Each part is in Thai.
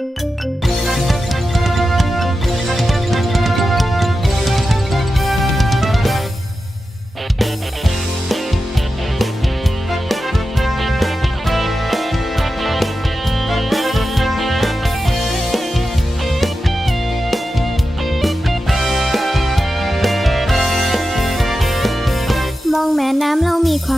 ม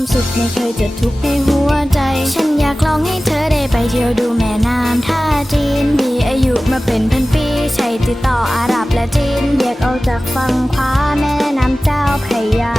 ความสุขไม่เคยจะทุกข์ในหัวใจ ฉันอยากลองให้เธอได้ไปเที่ยวดูแม่น้ำท่าจีน มีอายุมาเป็นพันปี ใช้ติดต่ออาหรับและจีนแยกออกจากฝั่งขวาแม่น้ำเจ้าพระยา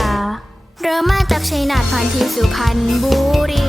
เริ่มมาจากชัยนาทผ่านที่สุพรรณบุรี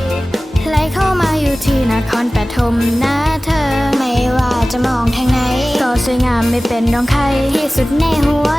ไหลเข้ามาอยู่ที่นครปฐมนะเธอ ไม่ว่าจะมองทางไหน ก็สวยงามไม่เป็นรองใครที่สุดในหัว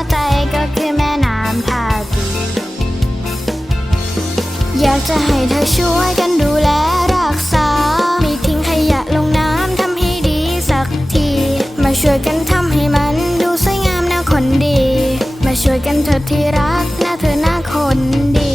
จะให้เธอช่วยกันดูแลรักษา ไม่ทิ้งขยะลงน้ำทำให้ดีสักที มาช่วยกันทำให้มันดูสวยงามนะคนดี มาช่วยกันเถิดที่รักนะเธอหน้าคนดี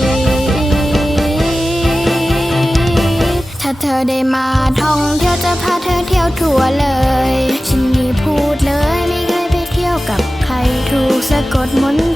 ถ้าเธอได้มาท่องเที่ยวจะพาเธอเที่ยวทั่วเลย ฉันนี่พูดเลยไม่เคยไปเที่ยวกับใครถูกสะกดมนต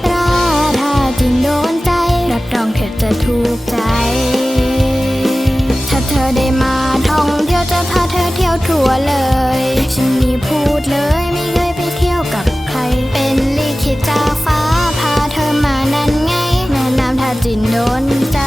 ทั่วเลย ฉันนี่พูดเลยไม่เคยไปเที่ยวกับใคร เป็นลิขิตจากฟ้าพาเธอมานั่นไงแม่น้ำท่าจินโดนใจ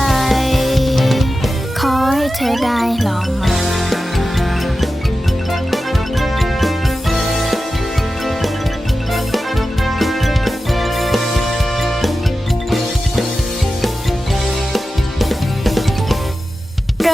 ขอให้เธอได้ลองมา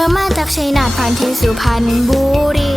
มมาจากชัยนาทผ่านที่สุพรรณบุรี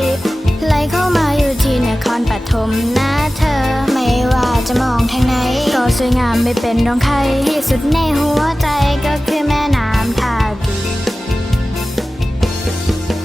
ไหลเข้ามาอยู่ที่นครปฐมนะเธอ ไม่ว่าจะมองทางไหน ก็สวยงามไม่เป็นรองใครที่สุดในหัวใจก็คือแม่น้ำท่าจี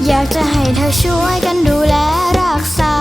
อยากจะให้เธอช่วยกันดูแลรักษา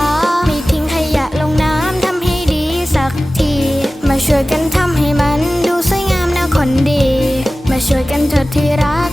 ไม่ทิ้งขยะลงน้ำทำให้ดีสักที มาช่วยกันทำให้มันดูสวยงามนะคนดี มาช่วยกันเถิดที่รัก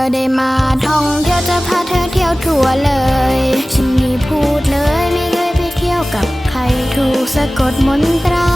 อได้มาท่องเที่ยวจะพาเธอเที่ยวทั่วเลย ฉันนี่พูดเลยไม่เคยไปเที่ยวกับใครถูกสะกดมนตรา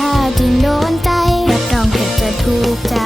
ถ้าจริงโดนใจรับรองเธอจะถูกใจ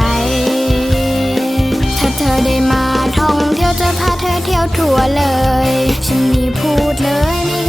ถ้าเธอได้มาท่องเที่ยวจะพาเธอเที่ยวทั่วเลย ฉันนี่พูดเลยไม่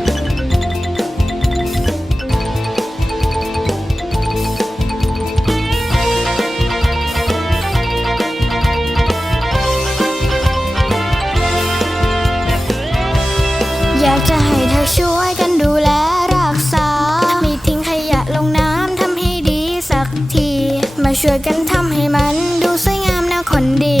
วยกันทำให้มันดูสวยงามนะคนดี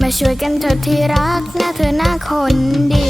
มาช่วยกันเถิดที่รักนะเธอหน้าคนดี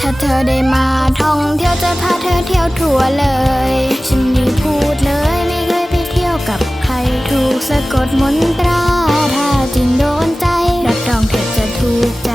ถ้าเธอได้มาท่องเที่ยวจะพาเธอเที่ยวทั่วเลย ฉันนี่พูดเลยไม่เคยไปเที่ยวกับใครถูกสะกดมนตราถ้าจริงโดนใจรับรองเธอจะถูกใจ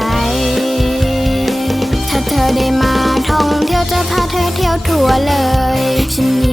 ถ้าเธอได้มาท่องเที่ยวจะพาเธอเที่ยวทั่วเลย ฉันนี่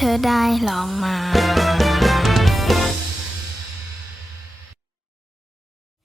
เธอได้ลองมา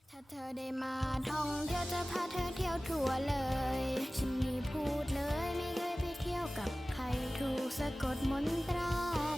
ถ้าเธอได้มาท่องเที่ยวจะพาเธอเที่ยวทั่วเลย ฉันมีพูดเลยไม่เคยไปเที่ยวกับใคร ถูกสะกดมนตรา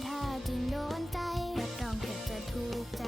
ถ้าจริงโดนใจรับรองเธอจะถูกใจ